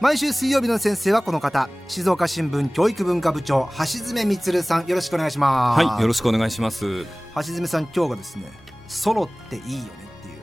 毎週水曜日の先生はこの方。静岡新聞教育文化部長橋爪充さん。よろしくお願いします。はいよろしくお願いします。橋爪さん今日がですねソロっていいよねっていう。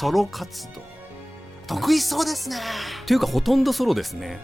ソロ活動。得意そうですね。というかほとんどソロですね。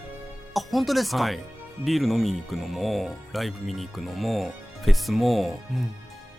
あ本当ですか、はい、ビール飲みに行くのもライブ見に行くのもフェスも、うん、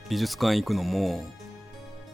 美術館行くのも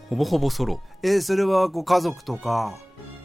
ほぼほぼソロ。えー、それはご家族とか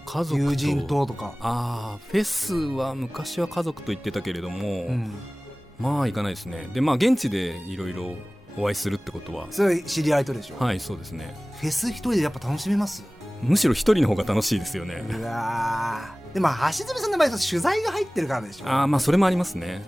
家族友人ととか。ああフェスは昔は家族と言ってたけれども、うん、まあ行かないですね。でまあ現地でいろいろお会いするってことは。それ知り合いとでしょ？はいそうですね。フェス一人でやっぱ楽しめます？むしろ一人の方が楽しいですよね。うわでも橋爪さんの場合取材が入ってるからでしょ？ああまあそれもありますね。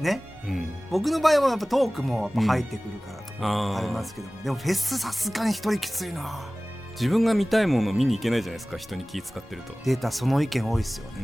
ね、うん、僕の場合はやっぱトークもやっぱ入ってくるからとかありますけども、うん、でもフェスさすがに一人きついな自分が見たいものを見に行けないじゃないですか人に気使ってると。データその意見多いですよね、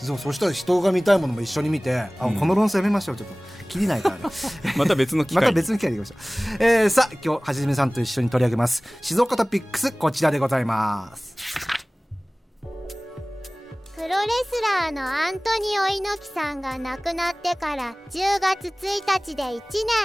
うん、そうそしたら人が見たいものも一緒に見て、あ、うん、この論争やめましょうちょっと。切りないからね。また別の機会また別の機会でいきましょう、えー、さあ今日はじめさんと一緒に取り上げます。静岡トピックスこちらでございます。プロレスラーのアントニオ猪木さんが亡くなってから10月1日で1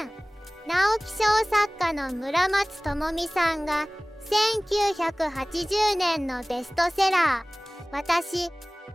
年。直木賞作家の村松智美さんが1980年のベストセラー「私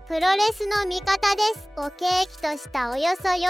プロレスの味方です」を契機としたおよそ40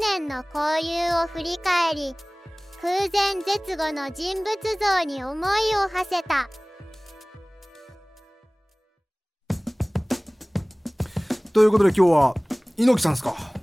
年の交友を振り返り空前絶後の人物像に思いを馳せた。ということで今日は猪木さんですか？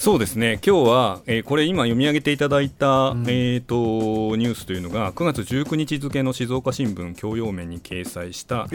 そうですね。今日は、えー、これ今読み上げていただいた、うん、えーと、ニュースというのが9月19日付の静岡新聞教養面に掲載した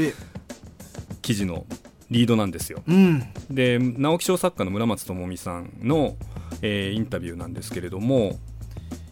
記事のリードなんですよ。うん、で直木賞作家の村松智美さんの、えー、インタビューなんですけれども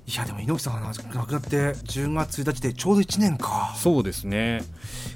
いやでも猪木さんが亡くなって10月1日でちょうど1年か。そうですね。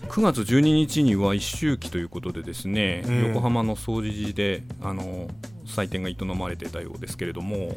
9月12日には一周忌ということでですね、えー、横浜の総持寺であの祭典が営まれてたようですけれども。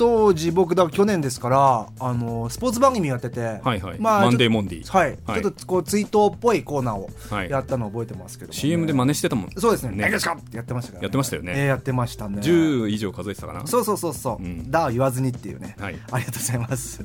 当時僕だ去年ですからあのスポーツ番組やってて、はいはい。まあ、マンデーモンディはい、はい、ちょっとこう追悼っぽいコーナーをやったのを覚えてますけど、ね、CM で真似してたもん。そうですね「何ですか?」ってやってましたから、ね、やってましたよね、えー、やってましたね。10以上数えてたかな。そうそうそうそう、うん、だ言わずにっていうね、はい、ありがとうございます。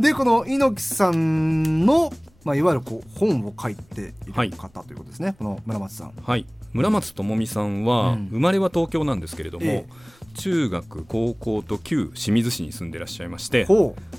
でこの猪木さんのまあ、いわゆるこう本を書いている方ということですね、はい、この村松さん。はい。村松智美さんは、生まれは東京なんですけれども、ええ、中学高校と旧清水市に住んでいらっしゃいまして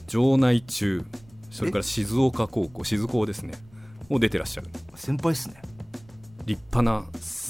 城内中それから静岡高校静高ですね。を出てらっしゃる。先輩ですね。立派な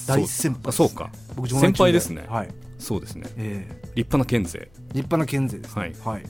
大先輩、ね、そうか。先輩ですね、はい、そうですね、えー、立派な県勢。立派な県勢です、ね、はい、はい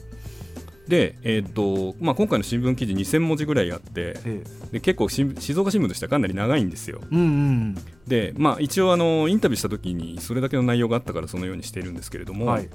で、えーとまあ、今回の新聞記事2000文字ぐらいあって、ええ、で結構静岡新聞としてはかなり長いんですよ。うんうん、で、まあ、一応あのインタビューした時にそれだけの内容があったからそのようにしているんですけれども、はい、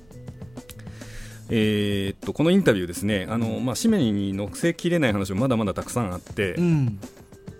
えー、とこのインタビューですねあの、まあ、紙面に載せきれない話もまだまだたくさんあって、うん、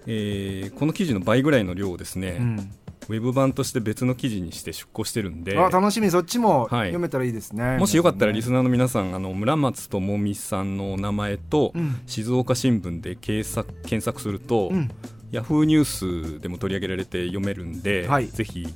えー、この記事の倍ぐらいの量をですね、うんウェブ版として別の記事にして出稿してるんで。あ楽しみ。そっちも読めたらいいですね、はい、もしよかったらリスナーの皆さんあの村松智美さんのお名前と、静岡新聞で検索検索すると、うん、ヤフーニュースでも取り上げられて読めるんで、はい、ぜひ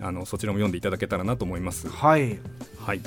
あのそちらも読んでいただけたらなと思います。はい、はい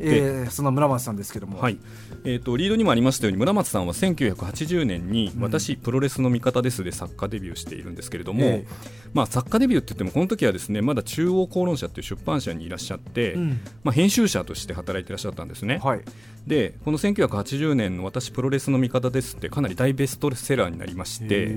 えー、その村松さんですけども、はい。えーと、リードにもありましたように村松さんは1980年に「私、プロレスの味方です」で作家デビューしているんですけれども、えー、まあ、作家デビューって言ってもこの時はですねまだ中央公論社という出版社にいらっしゃって、うん、まあ、編集者として働いていらっしゃったんですね。はい、でこの1980年の「私プロレスの味方です」ってかなり大ベストセラーになりまして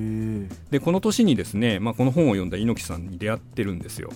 でこの年にですね、まあ、この本を読んだ猪木さんに出会ってるんですよ。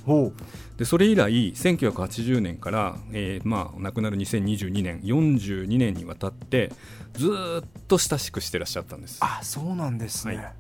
でそれ以来1980年から、えーまあ、亡くなる2022年42年にわたってずっと親しくしてらっしゃったんです。あそうなんですね、はい。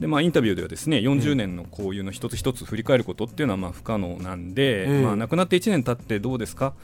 でまあ、インタビューではですね40年の交友の一つ一つ振り返ることっていうのはまあ不可能なんで、えー、まあ、亡くなって1年経ってどうですか？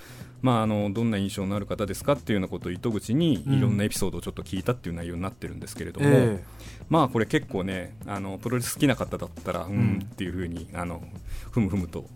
まあ、あのどんな印象のある方ですかっていうようなことを糸口にいろんなエピソードをちょっと聞いたっていう内容になってるんですけれども、えまあこれ結構ねあのプロレス好きな方だったらうんっていうふうにあのふむふむと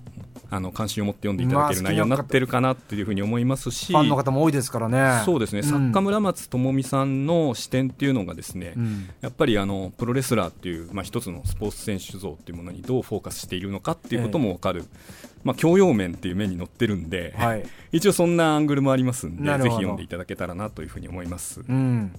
あの関心を持って読んでいただけるまあ内容になってるかなっていうふうに思いますし、ファンの方も多いですからね。そうですね、ん。作家村松智美さんの視点っていうのがですね、うん。やっぱりあのプロレスラーっていう、まあ、一つのスポーツ選手像っていうものにどうフォーカスしているのかっていうことも分かる、まあ、教養面っていう面に載ってるんで、はい。一応そんなアングルもありますんでぜひ読んでいただけたらなというふうに思います。うん。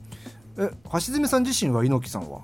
え橋爪さん自身は猪木さんは？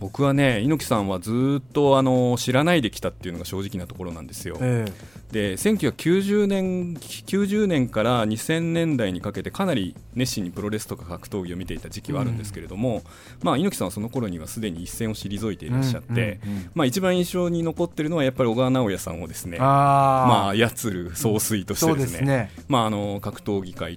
僕はね猪木さんはずっとあの知らないできたっていうのが正直なところなんですよ、えで1990年 ,90 年から2000年代にかけてかなり熱心にプロレスとか格闘技を見ていた時期はあるんですけれども、まあ、猪木さんはその頃にはすでに一線を退いていらっしゃって、うんうんうん。まあ、一番印象に残っているのはやっぱり小川直也さんをですねまあ、操る総帥としてでね,、ですすね。まあ、あの格闘技界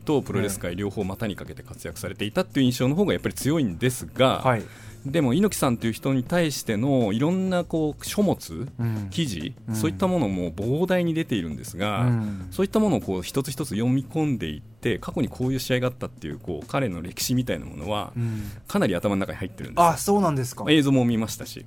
とプロレス界両方股にかけて活躍されていたっていう印象の方がやっぱり強いんですが、はいでも猪木さんという人に対してのいろんなこう書物、うん。記事、うん。そういったものも膨大に出ているんですが、うん。そういったものをこう一つ一つ読み込んでいって過去にこういう試合があったっていうこう彼の歴史みたいなものはうん。かなり頭の中に入ってるんですよ。あそうなんですか。映像も見ましたし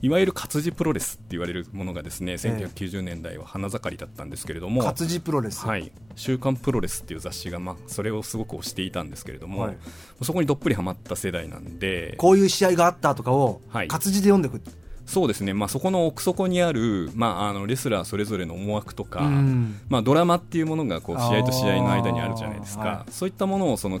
いわゆる活字プロレスって言われるものがですね1990年代は花盛りだったんですけれども、活字プロレス。はい、週刊プロレスっていう雑誌が、まあ、それをすごく推していたんですけれども、はい。そこにどっぷりハマった世代なんでこういう試合があったとかをはい。活字で読んでいくそうですね、まあ、そこの奥底にある、まあ、あのレスラーそれぞれの思惑とか、うん。まあ、ドラマっていうものがこう試合と試合の間にあるじゃないですか、はそういったものをその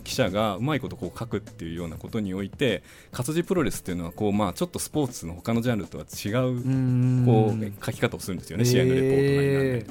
記者がうまいことこう書くっていうようなことにおいて活字プロレスっていうのはこう、まあ、ちょっとスポーツの他のジャンルとは違ううん。こう書き方をするんですよね、試合のレポート内なんでへ。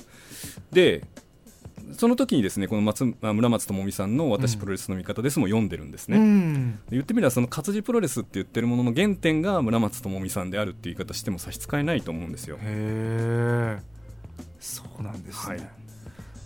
でその時にですねこの松あ村松智美さんの「私うん。プロレスの味方です」も読んでるんですね。うん。言ってみればその活字プロレスって言ってるものの原点が村松智美さんであるっていう言い方しても差し支えないと思うんですよ。へえ。そうなんですね、はい。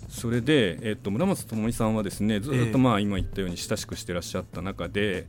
それで、えっと、村松智美さんはですねずっええとまあ今言ったように親しくしてらっしゃった中で、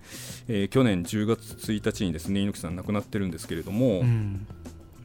えー去年10月1日にですね猪木さん亡くなってるんですけれども、うん。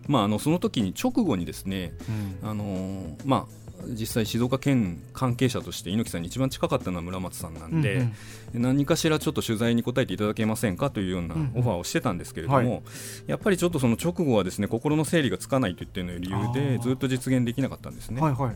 まあ、あのその時に直後にですね、うん。あのーまあ実際静岡県関係者として猪木さんに一番近かったのは村松さんなんで、うんうん。何かしらちょっと取材に答えていただけませんかというようなうんオファーをしてたんですけれども、はい。やっぱりちょっとその直後はですね心の整理がつかないといったような理由あでー。ずっと実現できなかったんですね。はいはい。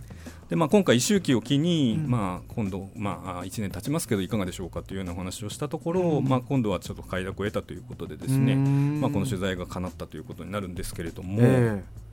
でまあ、今回、一周期を機に、うん。まあ、今度、まあ、1年経ちますけどいかがでしょうかというようなお話をしたところ、うんまあ、今度はちょっと快諾を得たということでですね、うん。まあ、この取材が叶ったということになるんですけれども、ええ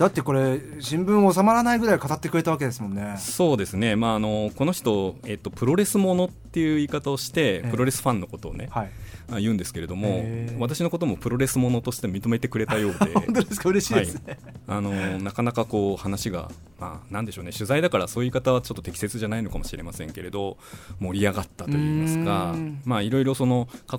だってこれ新聞収まらないぐらい語ってくれたわけですもんね。そうですね、まあ、あのこの人、えっと、プロレスものっていう言い方をしてええ。プロレスファンのことをね、はい。あ言うんですけれども、私のこともプロレスものとして認めてくれたようで。本当ですか？嬉しいですね、あのなかなかこう話が、まあ、なんでしょうね。取材だからそういう言い方はちょっと適切じゃないのかもしれませんけれど盛り上がったといいますか。いろいろその過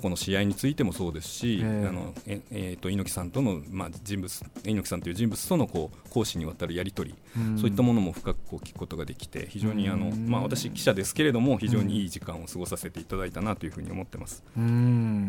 去の試合についてもそうですし、ええあのええーと猪木さんとの、まあ、人物猪木さんという人物とのこう講師にわたるやり取り、うん。そういったものも深くこう聞くことができて非常にあの、うん。まあ、私記者ですけれども非常にいい時間を過ごさせていただいたなというふうに思ってます。うん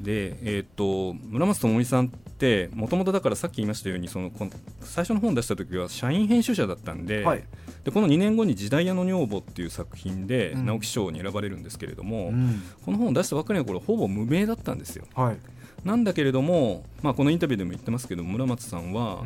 で、えー、と村松智美さんってもともとだからさっき言いましたようにそのこの最初の本出した時は社員編集者だったんで,、はい。でこの2年後に「時代屋の女房」っていう作品でうん。直木賞に選ばれるんですけれども、うん。この本を出したばっかりの頃ほぼ無名だったんですよ。はい、なんだけれども、まあ、このインタビューでも言ってますけど村松さんは、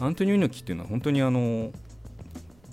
アントニオ猪木っていうのは本当にあの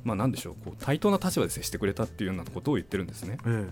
まあ、なんでしょうこう対等な立場で接してくれたっていうようなことを言ってるんですね、え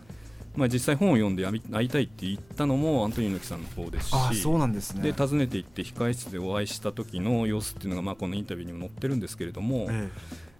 まあ、実際本を読んで会いたいって言ったのもアントニオ猪木さんの方ですし。えあそうなんですね。で訪ねて行って控室でお会いした時の様子っていうのが、まあ、このインタビューにも載ってるんですけれども、え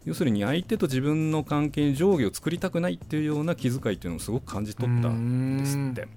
要するに相手と自分の関係に上下を作りたくないっていうような気遣いっていうのをすごく感じえ取ったんですうって。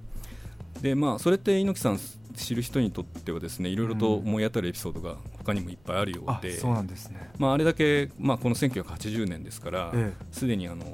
でまあ、それって猪木さん知る人にとってはですねいろいろと思い当たるエピソードが他にもいっぱいあるよあうで。そうなんですね。まあ、あれだけ、まあ、この1980年ですからえ。すで、にあの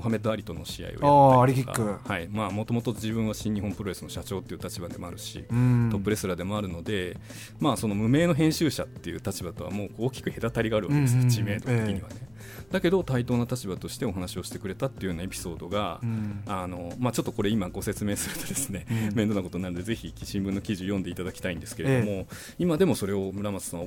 モハメド・アリとの試合をやったりとか。はい。まあもともと自分は新日本プロレスの社長っていう立場でもあるし、うん。トップレスラーでもあるので、まあ、その無名の編集者っていう立場とはもう大きく隔たりがあるわけですよ、うんうん知名度的にはね、だけど対等な立場としてお話をしてくれたっていうようなエピソードが、うん。あのまあ、ちょっとこれ今ご説明するとですね、うん。面倒なことになるのでぜひ新聞の記事を読んでいただきたいんですけれども、今でもそれを村松さんは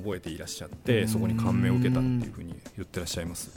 覚えていらっしゃってそこに感銘を受けたっていうふうに言ってらっしゃいます。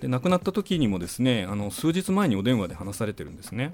で亡くなった時にもですねあの数日前にお電話で話されてるんですね。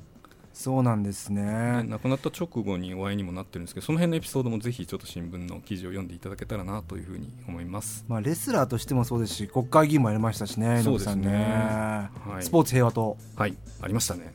そうなんですね。亡くなった直後にお会いにもなってるんですけどその辺のエピソードもぜひちょっと新聞の記事を読んでいただけたらなというふうに思います。まあレスラーとしてもそうですし国会議員もやりましたしねそうですね。ね、はい。スポーツ平和と。はい。ありましたね。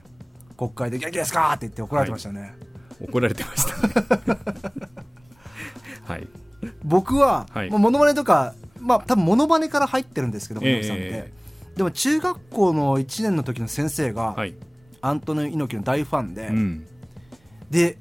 国会で元気ですかって言って怒られてましたね、怒られてましたね。はい。僕は、はい。まあ、モノマネとかまあ多分モノマネから入ってるんですけどええ猪木さんって、でも中学校の1年の時の先生が、はい、アントニオ猪木の大ファンで、うん、で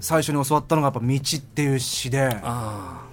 最初に教わったのがやっぱ「道」っていう詩であ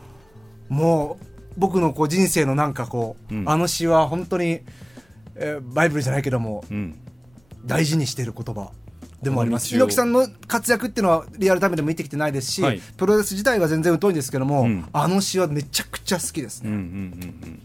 もう僕のこう人生のなんかこう、うん。あの詩は本当に、えーバイブルじゃないけどもあうん。大事にしている言葉でもあります。猪木さんの活躍っていうのはリアルタイムでも見てきてないですし、はい。プロレス自体は全然疎いんですけども、うん。あの詩はめちゃくちゃ好きですね、うんうんうんうん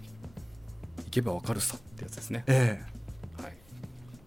行けばわかるさってやつですね、えはい。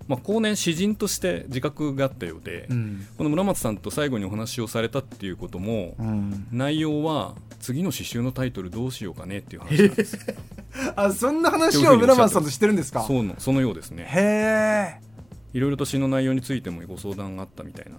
まあ、後年詩人として自覚があったようで、えうん。この村松さんと最後にお話をされたっていうことも、うん、内容は次の詩集のタイトルどうしようかねっていう話なんです。あそんな話を村松さんとしてるんですか？そうのそのようですね。へえ。いろいろと詩の内容についてもご相談があったみたいな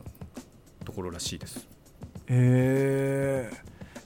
ところらしいです。へえ。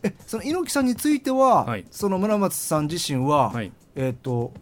えその猪木さんについては、はい。その村松さん自身は、はいえっ、と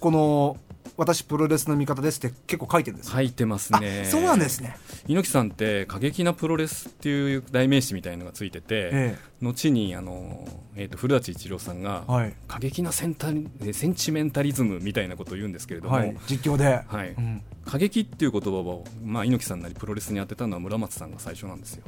この「私プロレスの味方です」って結構書いてるんですか、書いてますあねそうなんですね、猪木さんって過激なプロレスっていう代名詞みたいのがついてて、え後にあの、えー、と古舘一郎さんが、えはい、過激なセンタセンチメンタリズムみたいなことを言うんですけれども、はい、実況で、はい。うん、過激っていう言葉を、まあ、猪木さんなりプロレスに当てたのは村松さんが最初なんですよ。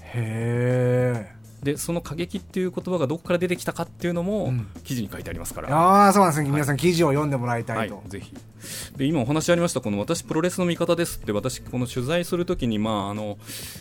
へえでその過激っていう言葉がどこから出てきたかっていうのも、うん。記事に書いてありますから。ああそうなんですね、皆さん記事を読んでもらいたはいいと、、ぜひ。で今お話ありましたこの私プロレスの味方ですって私この取材するときに、まあ、あの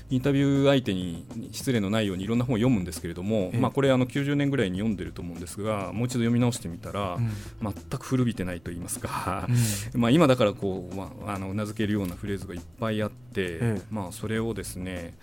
インタビュー相手に失礼のないようにいろんな本を読むんですけれども、ええ。まあ、これあの90年ぐらいに読んでると思うんですがもう一度読み直してみたら、うん。全く古びてないと言いますか、う まあ、今だからこう、まあ、あの名付けるようなフレーズがいっぱいあって、ええ。まあ、それをですね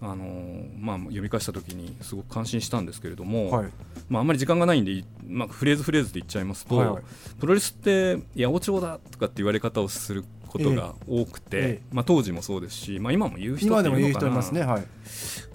あのまあ、読み返したときにすごく感心したんですけれども、はい。まあ、あんまり時間がないんで、まあ、フレーズフレーズで言っちゃいますと、はいはい。プロレスって八百長だとかって言われ方をすることが多くて、ええ。まあ、当時もそうですし、まあ、今も言う人今でっているのかな。はい。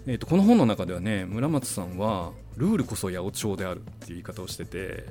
えー、とこの本の中ではね村松さんはルールこそ八百長であるっていう言い方をしてて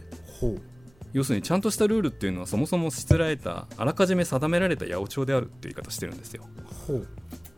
要するにちゃんとしたルールっていうのはそもそもしつらえたあらかじめ定められた八百長であるっていう言い方してるんですよ。ほう。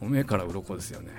おめえから鱗ですよね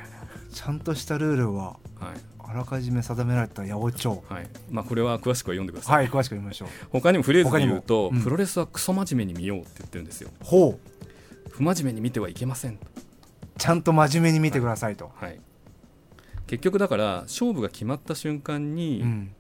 ちゃんとしたルールははい、あらかじめ定められた八百長。はい。まあ、これは詳しくは読んでください、はい詳しく読みましょう。他にもフレーズで言う他と、うんプロレスはクソ真面目に見ようって言ってるんですよ。ほう。不真面目に見てはいけませんちゃんと真面目に見てくださいと、はい、結局だから勝負が決まった瞬間に、うん。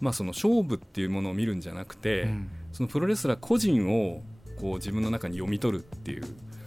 まあ、その勝負っていうものを見るんじゃなくて、うん。そのプロレスラー個人をこう自分の中に読み取るっていう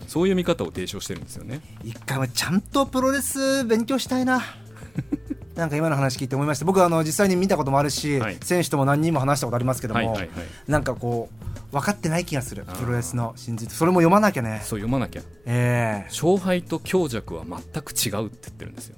そういう見方を提唱してるんですよね。一回はちゃんとプロレス勉強したいな。なんか今の話聞いて思いました。僕はあの実際に見たこともあるし、はい。選手とも何人も話したことありますけども、はいはいはい、なんかこう分かってない気がする。プロレスの真実。それも読まなきゃね。そう読まなきゃ。ええ。勝敗と強弱は全く違うって言ってるんですよ。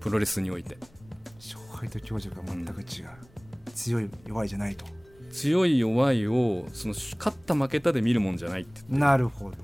プロレスにおいて。勝敗と強弱が全く違う、強い弱いじゃないと。強い弱いをその勝った負けたで見るもんじゃないってなるほど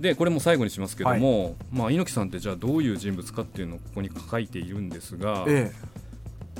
でこれも最後にしますけども、まあ、猪木さんってじゃあどういう人物かっていうのをここに書いているんですが、え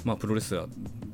まあ、プロレスラー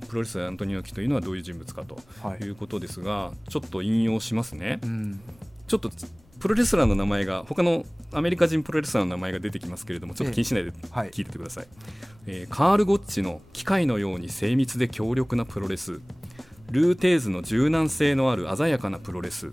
プロレスラーアントニオ猪木というのはどういう人物かとえはい。いうことですがちょっと引用しますね。うん。ちょっとプロレスラーの名前が他のアメリカ人プロレスラーの名前が出てきますけれどもちょっと気にしないではい。聞いててください、えーカール・ゴッチの機械のように精密で強力なプロレス。ルー・テーズの柔軟性のある鮮やかなプロレス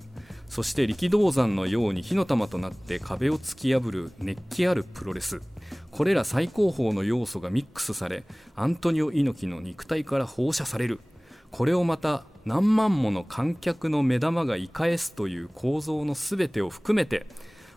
そして力道山のように火の玉となって壁を突き破る熱気あるプロレス。これら最高峰の要素がミックスされアントニオ猪木の肉体から放射される。これをまた何万もの観客の目玉が生かすという構造のすべてを含めて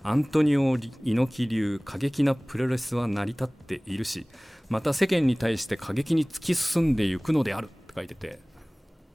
アントニオ猪木流過激なプロレスは成り立っているしまた世間に対して過激に突き進んでいくのであるって書いてて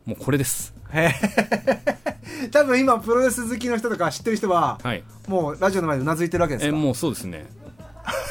もうこれです。多分今プロレス好きの人とか知ってる人ははい。もうラジオの前でうなずいてるわけですか？えもうそうですね。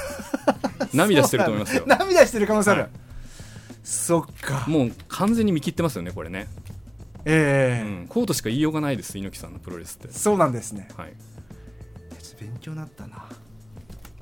涙してると思いますよ。涙してる可能性ある、はい。そっか。もう完全に見切ってますよねこれね。ええ。うん、こうとしか言いようがないです猪木さんのプロレスって。そうなんですね。はい。勉強になったな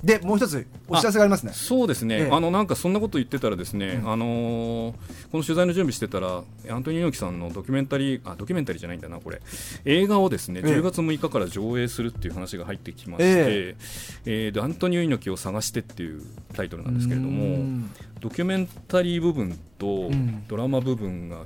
でもう一つお知らせがありますね。そうですね、ええ。あのなんかそんなこと言ってたらですね、うん。あのーこの取材の準備してたらアントニオ猪木さんのドキュメンタリーあドキュメンタリーじゃないんだなこれ。映画をですねええ。10月6日から上映するっていう話が入ってきまして、ええ。ーでアントニオ猪木を探してっていうタイトルなんですけれどうもん。ドキュメンタリー部分とうん。ドラマ部分が、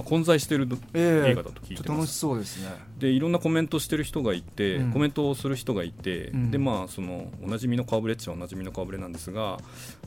まあ、混在している映画だと聞いちょってと楽しそうですね。でいろんなコメントしてる人がいて、うん。コメントをする人がいて、うん。でまあそのおなじみの顔ぶれっちゃおなじみの顔ぶれなんですが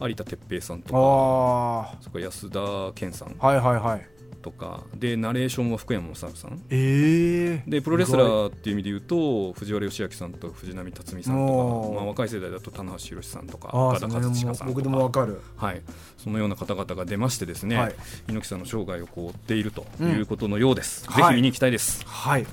有田哲平さんとかそれから安田健さん。はいはいはいとかでナレーションは福山雅治さん。ええでプロレスラーっていう意味で言うと藤原義明さんと藤波辰巳さんとか、まあ、若い世代だと棚橋宏さんとか岡田和親さんと僕でもわか、かる。はい、そのような方々が出ましてですね、はい。猪木さんの生涯をこう追っているとうん。いうことのようです、はい。ぜひ見に行きたいです、はい。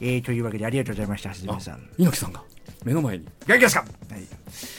えー、というわけでありがとうございました橋あ爪さん。猪木さんが目の前に。元気ですか、はい。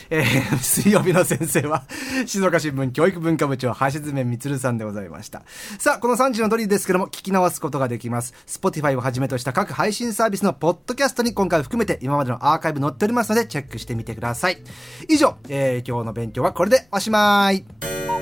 えー 水曜日の先生は 静岡新聞教育文化部長橋爪充さんでございました。さあこの3時のドリルですけども聞き直すことができます。Spotify をはじめとした各配信サービスのポッドキャストに今回含めて今までのアーカイブ載っておりますのでチェックしてみてください。以上、えー今日の勉強はこれでおしまい。